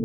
Oh,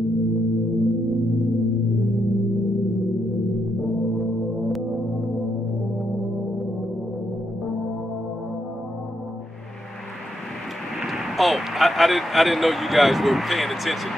I, I, didn't I didn't know you guys were paying attention.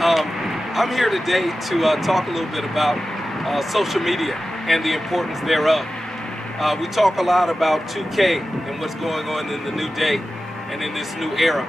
Um, I'm here today to uh, talk a little bit about uh, social media and the importance thereof. Uh, we talk a lot about 2K and what's going on in the new day and in this new era.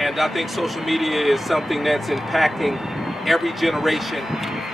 And I think social media is something that's impacting every generation,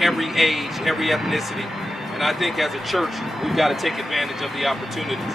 every age, every ethnicity. And I think as a church, we've got to take advantage of the opportunities.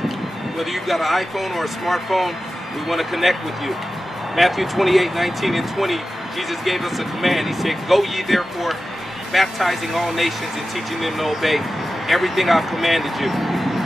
Whether you've got an iPhone or a smartphone, we want to connect with you. Matthew 28, 19 and 20, Jesus gave us a command. He said, Go ye therefore, baptizing all nations and teaching them to obey everything I've commanded you.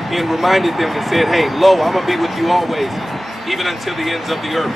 He reminded them and said, Hey, lo, I'm going to be with you always, even until the ends of the earth.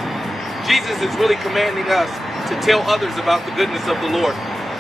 Jesus is really commanding us to tell others about the goodness of the Lord.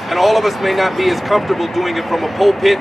And all of us may not be as comfortable doing it from a pulpit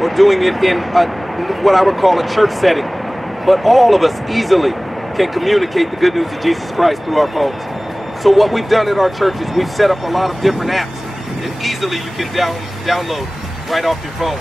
or doing it in a, what I would call a church setting. But all of us easily can communicate the good news of Jesus Christ through our phones. So what we've done at our church is we've set up a lot of different apps that easily you can down, download right off your phone.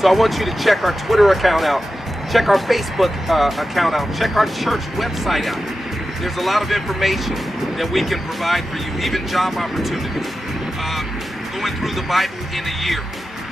So I want you to check our Twitter account out, check our Facebook uh, account out, check our church website out. There's a lot of information that we can provide for you, even job opportunities. Uh, going through the Bible in a year.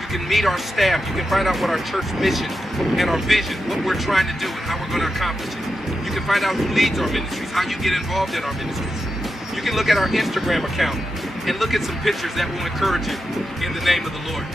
You can meet our staff. You can find out what our church mission and our vision, what we're trying to do and how we're going to accomplish it. You can find out who leads our ministries, how you get involved in our ministries. You can look at our Instagram account and look at some pictures that will encourage you in the name of the Lord.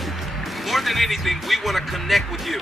More than anything, we want to connect with you.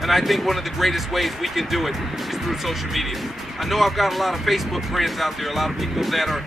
And I think one of the greatest ways we can do it is through social media. I know I've got a lot of Facebook friends out there, a lot of people that are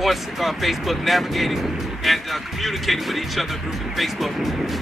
on uh, Facebook navigating and uh, communicating with each other through Facebook,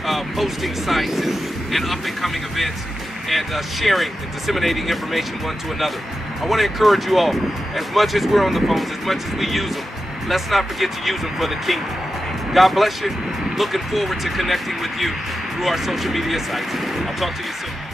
uh, posting sites and, and up and coming events and uh, sharing and disseminating information one to another. I want to encourage you all, as much as we're on the phones, as much as we use them, let's not forget to use them for the kingdom. God bless you. Looking forward to connecting with you through our social media sites. I'll talk to you soon.